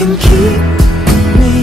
Can keep me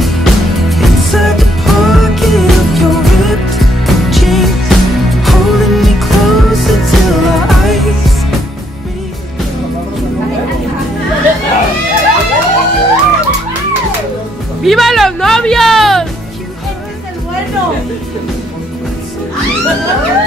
inside the pocket of your ripped jeans, holding me closer till our eyes meet. ¡Viva los novios! ¡Ah!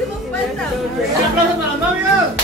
dimos cuenta. ¡Un aplauso para los novios!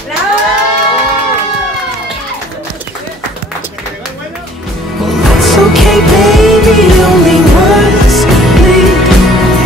It's okay, baby, only words bleed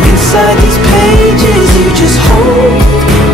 Inside these pages, you just hold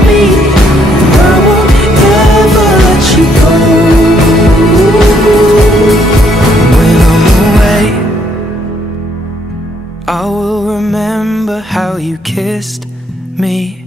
me I won't ever let you go When I'm away I will remember how you kissed me